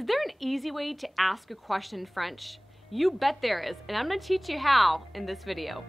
Is there an easy way to ask a question in French? You bet there is, and I'm going to teach you how in this video.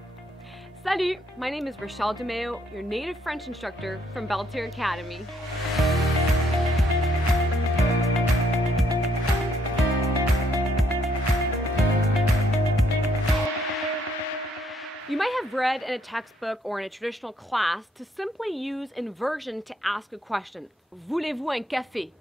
Salut! My name is Rachele DeMeo, your native French instructor from Belle Terre Academy. You might have read in a textbook or in a traditional class to simply use inversion to ask a question. Voulez-vous un café?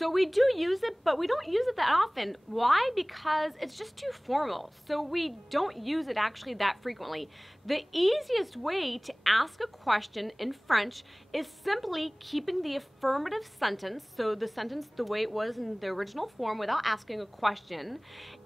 So we do use it, but we don't use it that often. Why? Because it's just too formal. So we don't use it actually that frequently. The easiest way to ask a question in French is simply keeping the affirmative sentence, so the sentence the way it was in the original form without asking a question,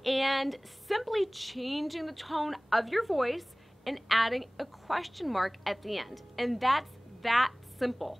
and simply changing the tone of your voice and adding a question mark at the end. And that's that simple.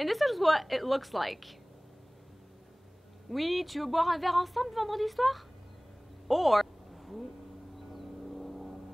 And this is what it looks like. Oui, tu veux boire un verre ensemble vendredi soir? Or, vous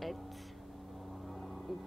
êtes où?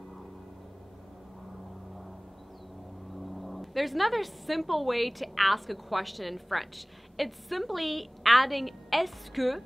There's another simple way to ask a question in French. It's simply adding est-ce que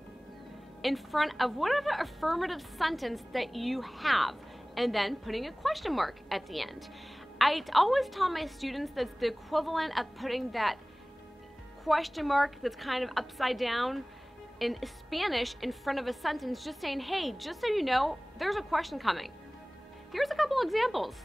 in front of whatever affirmative sentence that you have and then putting a question mark at the end. I always tell my students that's the equivalent of putting that question mark that's kind of upside down in Spanish in front of a sentence just saying, hey, just so you know, there's a question coming. Here's a couple examples.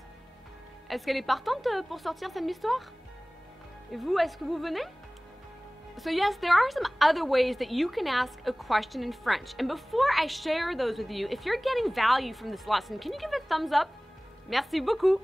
Est-ce qu'elle est partante pour sortir cette histoire? Et vous, est-ce que vous venez? So yes, there are some other ways that you can ask a question in French. And before I share those with you, if you're getting value from this lesson, can you give it a thumbs up? Merci beaucoup.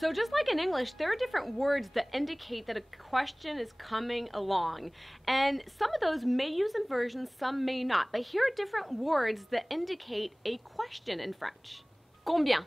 So just like in English, there are different words that indicate that a question is coming along. And some of those may use inversion, some may not. But here are different words that indicate a question in French. Combien?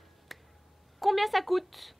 Combien ça coûte?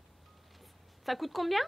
Ça coûte combien?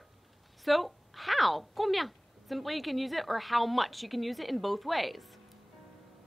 So, how? Combien? Simply you can use it or how much. You can use it in both ways.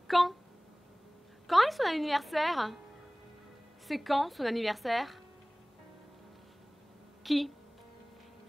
Quand? Quand est son anniversaire? C'est quand son anniversaire? Qui?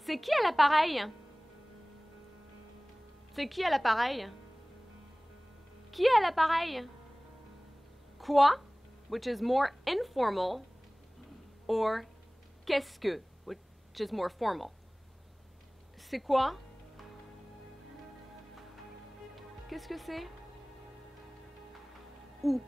C'est qui à l'appareil? C'est qui à l'appareil? Qui est à l'appareil? Quoi, which is more informal, or qu'est-ce que, which is more formal. C'est quoi? Qu'est-ce que c'est? Où?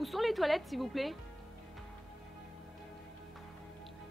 Où sont les toilettes, s'il vous plaît?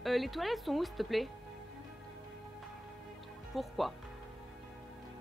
Euh, les toilettes sont où, s'il te plaît? Pourquoi?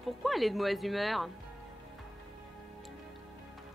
Pourquoi elle est de mauvaise humeur?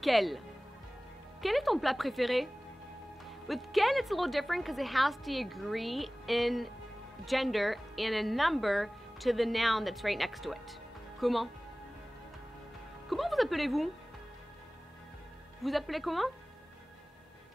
Quel Quel est ton plat préféré? With quel, it's a little different because it has to agree in gender and a number to the noun that's right next to it. Comment? Comment vous appelez-vous? Vous appelez comment?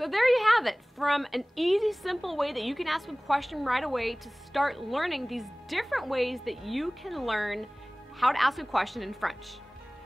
So there you have it, from an easy, simple way that you can ask a question right away to start learning these different ways that you can learn how to ask a question in French.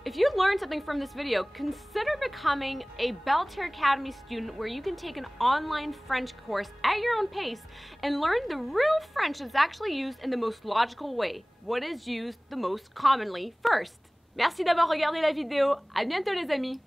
If you learned something from this video, consider becoming a Belle Terre Academy student where you can take an online French course at your own pace and learn the real French that's actually used in the most logical way, what is used the most commonly first. Merci d'avoir regardé la vidéo. À bientôt les amis.